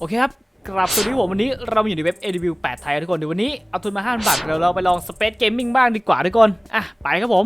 โอเคครับกลับสวัสดีผมวันนี้เราอยู่ในเว็บ AW 8 ไทยทุกคนเดี๋ยววันนี้เอาทุนมา 5 บาทเดี๋ยวเราไปลอง Space Gaming บ้างดีกว่าทุกคน อะ ไปครับผม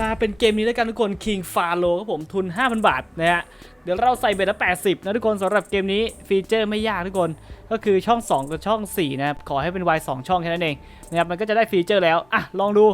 มาเป็นเกมนี้แล้วกันทุกคน King f a l o ครับผมทุน 5,000 บาทนะฮะเดี๋ยวเราใส่เบ็ดละ 80 นะทุกคนสำหรับเกมนี้ฟีเจอร์ไม่ยากทุกคน ก็คือช่อง 2 กับช่อง 4 นะครับ ขอให้เป็น Y 2 ช่องแค่นั้นเองนะครับมันก็จะได้ฟีเจอร์แล้ว อะ ลองดู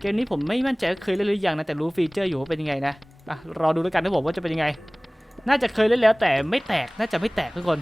เกมนี้ผมไม่มั่นใจเคยเล่นหรือยังนะแต่รู้ฟีเจอร์อยู่ว่าเป็นยังไงนะอะรอดูแล้วกันนะผมว่าจะเป็นยังไง น่าจะเคยเล่นแล้วแต่ไม่แตกน่าจะไม่แตกทุกคน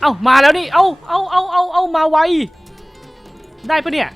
เอ้ามาแล้วนี่ เอ้าเอ้าเอ้าเอ้าเอ้ามาไว ได้ปะเนี่ย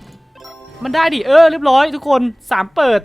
มันได้ดิ เออเรียบร้อยทุกคนสามเปิด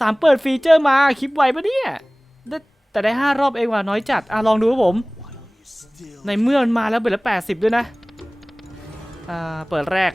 สามเปิดฟีเจอร์มาคลิปไวปะเนี่ย แต่ได้ห้ารอบเองว่ะน้อยจัด อะลองดูครับผม ในเมื่อมันมาแล้วเบ็ดละแปดสิบด้วยนะ อ่าเปิดแรก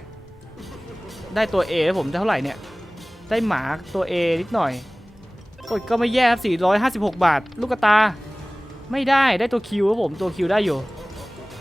ได้ตัว A แล้วผมได้เท่าไหร่เนี่ย ได้หมาตัว A นิดหน่อยโอ้ยก็ไม่แย่ครับ456 บาท ลูกตา ไม่ได้ได้ตัวคิวครับผมตัวคิวได้อยู่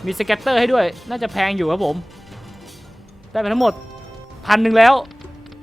มีสเก็ตเตอร์ให้ด้วย น่าจะแพงอยู่ครับผม ได้ไปทั้งหมดพันหนึ่งแล้ว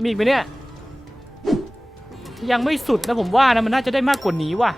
มีอีกไหมเนี่ย ยังไม่สุดนะผมว่านะ มันน่าจะได้มากกว่านี้ว่ะ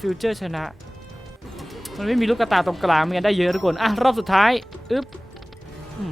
ฟิวเจอร์ชนะ มันไม่มีลูกกระตาตรงกลางมันได้เยอะทุกคน อะ รอบสุดท้าย อึ๊บ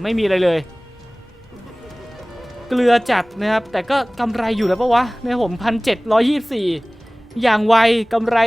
ไม่มีอะไรเลย เกลือจัดนะครับ แต่ก็กำไรอยู่แล้วปะวะเนี่ยผมพันเจ็ดร้อยยี่สี่อย่างไวกำไร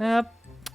นะครับ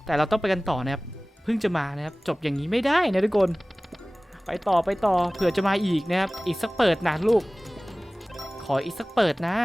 แต่เราต้องไปกันต่อนะครับเพิ่งจะมานะครับจบอย่างนี้ไม่ได้นะทุกคนไปต่อไปต่อเผื่อจะมาอีกนะครับอีกสักเปิดนะลูก ขออีกสักเปิดนะ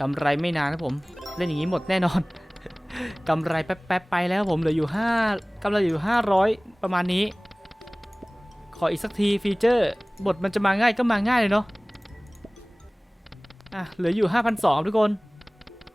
กำไรไม่นานนะผม เล่นอย่างนี้หมดแน่นอนกำไรแป๊บๆไปแล้วผมเหลืออยู่5กำไรอยู่ 500 ประมาณนี้ ขออีกสักทีฟีเจอร์ บทมันจะมาง่ายก็มาง่ายเลยเนาะ อะเหลืออยู่ 5,200ทุกคน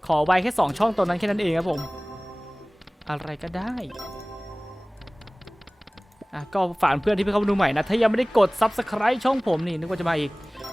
ขอไว้แค่ 2 ช่องตอนนั้นแค่นั้นเองครับผม อะไรก็ได้อะก็ฝากเพื่อนที่เพิ่งเข้ามาดูใหม่นะ ถ้ายังไม่ได้กด Subscribe ช่องผมนี่นึกว่าจะมาอีก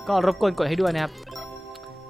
ก็รบกวนกดให้ด้วยนะครับ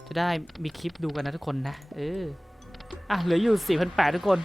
จะได้มีคลิปดูกันนะทุกคนนะ เอออะเหลืออยู่ 4,800 ทุกคน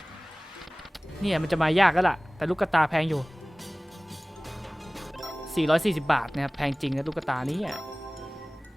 เนี่ยมันจะมายากแล้วล่ะ แต่ลูกกระตาแพงอยู่ 440 บาทนะครับแพงจริงนะตุ๊กระตานี้อะ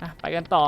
อะไปกันต่อ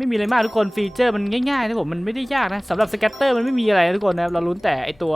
ไม่มีอะไรมากทุกคนฟีเจอร์มันง่ายๆนะผมมันไม่ได้ยากนะสำหรับสแกตเตอร์มันไม่มีอะไรนะทุกคนนะครับเราลุ้นแต่ไอตัว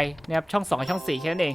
Y นะครับช่อง2กับช่อง4แค่นั้นเอง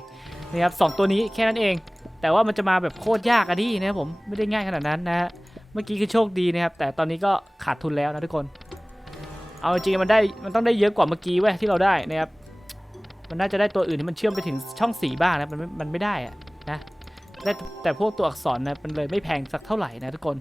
นะครับสองตัวนี้แค่นั้นเอง แต่ว่ามันจะมาแบบโคตรยากอะดินะครับผมไม่ได้ง่ายขนาดนั้นนะฮะเมื่อกี้คือโชคดีนะครับแต่ตอนนี้ก็ขาดทุนแล้วนะทุกคน เอาจริงมันได้มันต้องได้เยอะกว่าเมื่อกี้เว้ยที่เราได้นะครับมันน่าจะได้ตัวอื่นที่มันเชื่อมไปถึงช่องสีบ้างนะมันไม่มันไม่ได้อะนะได้แต่พวกตัวอักษรนะมันเลยไม่แพงสักเท่าไหร่นะทุกคน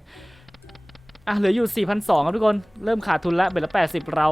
อะเหลืออยู่ 4,200 ครับทุกคน เริ่มขาดทุนแล้วเบ็ดละ80 เรา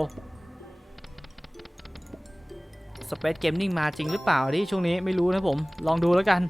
สเปซเกมนิ่งมาจริงหรือเปล่าดิช่วงนี้ไม่รู้นะผม ลองดูแล้วกัน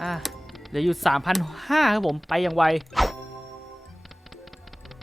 อะเหลืออยู่ 3,500 ครับผมไปอย่างไว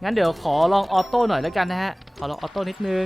งั้นเดี๋ยวขอลองออโต้หน่อยแล้วกันนะฮะ ขอลองออโต้นิดนึง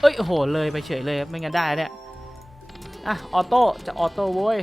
เอ้ยโอ้โหเลยไปเฉยเลยไม่งั้นได้เนี่ย อะออโต้จะออโต้เว้ย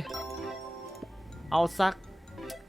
เอาสัก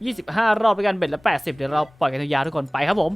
25 รอบไปกันเบ็ดละ 80 เดี๋ยวเราปล่อยกันยาวทุกคนไปครับผม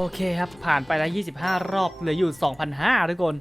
โอเคครับ ผ่านไปแล้ว 25 รอบ เหลืออยู่ 2,500ทุกคน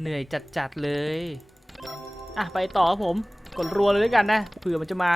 เหนื่อยจัดๆเลย อะ ไปต่อครับผม กดรัวเลยด้วยกันนะ เผื่อมันจะมา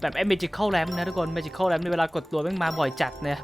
แบบไอ้ magical lamp นะทุกคน magical lamp ในเวลากดตัวแม่งมาบ่อยจัดเนี่ย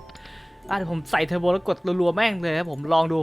อะเดี๋ยวผมใส่เทอร์โบแล้วกดรัวๆแม่งเลยครับผมลองดู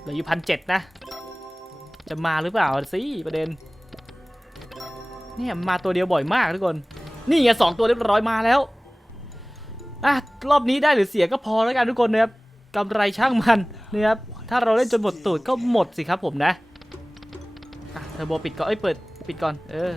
เหลืออยู่พันเจ็ดนะ จะมาหรือเปล่าสิประเด็นเนี่ยมาตัวเดียวบ่อยมากทุกคน นี่ไงสองตัวเรียบร้อยมาแล้วอะรอบนี้ได้หรือเสียก็พอแล้วกันทุกคนนะครับกำไรช่างมันนะครับถ้าเราเล่นจนหมดตูดก็หมดสิครับผมนะอะเทอร์โบปิดก่อนเอ้ยเปิดปิดก่อนเออ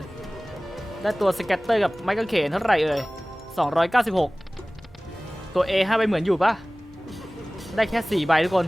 ได้ตัวสเก็ตเตอร์กับไมเคิลเขนเท่าไหร่เอ่ย296 ตัว A 5ใบเหมือนอยู่ปะได้แค่4ใบทุกคน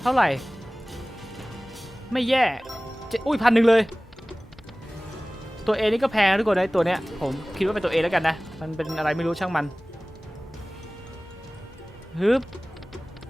เท่าไหร่ ไม่แย่เจ็ดอุ้ยพันหนึ่งเลย ตัว A นี่ก็แพงนะทุกคนนะตัวเนี้ยผมคิดว่าเป็นตัว A แล้วกันนะ มันเป็นอะไรไม่รู้ช่างมันฮึบ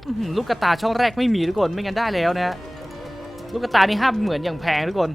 อื้อหือลูกกระตาช่องแรกไม่มีทุกคนไม่งั้นได้แล้วนะฮะลูกกระตานี่ห้าเหมือนอย่างแพงทุกคน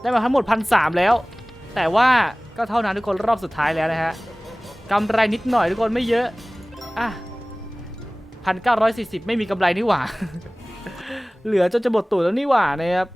ได้มาทั้งหมดพันสามแล้ว แต่ว่าก็เท่านั้นทุกคนรอบสุดท้ายแล้วนะฮะกำไรนิดหน่อยทุกคนไม่เยอะ อะพันเก้าร้อยสี่สิบไม่มีกำไรนี่หว่า เหลือจนจะหมดตูดแล้วนี่หว่านะครับ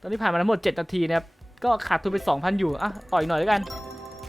ตอนนี้ผ่านมาทั้งหมด7นาทีนะครับ ก็ขาดทุนไป2,000อยู่ อะ ต่อยหน่อยแล้วกัน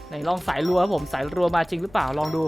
ไหนลองสายรัวครับผมสายรัวมาจริงหรือเปล่า ลองดู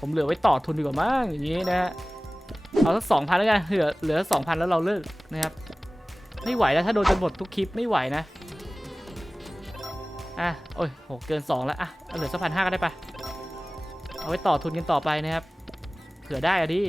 ผมเหลือไว้ต่อทุนดีกว่ามั้งอย่างนี้นะฮะ เอาสักสองพันแล้วกัน เหลือเหลือสองพันแล้วเราเลิกนะครับ ไม่ไหวแล้วถ้าโดนจนหมดทุกคลิปไม่ไหวนะ อะโอ้ยโหเกิน 2 แล้วอะเหลือสักพันห้าก็ได้ปะเอาไว้ต่อทุนกันต่อไปนะครับ เผื่อได้อะดิ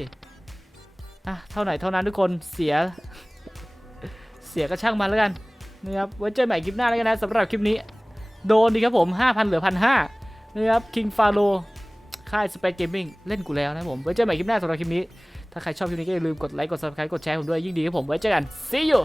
อะเท่าไหร่เท่านั้นทุกคนเสีย เสียก็ช่างมันแล้วกันนะครับไว้เจอใหม่คลิปหน้าแล้วกันนะสำหรับคลิปนี้ โดนดีครับผม 5,000 เหลือ1,500นะครับ King f a r o ค่าย Space Gaming เล่นกูแล้วนะผม ไว้เจอใหม่คลิปหน้าสำหรับคลิปนี้ ถ้าใครชอบคลิปนี้ก็อย่าลืมกดไลค์กด subscribe กดแชร์ผมด้วยยิ่งดีครับผมไว้เจอกัน see you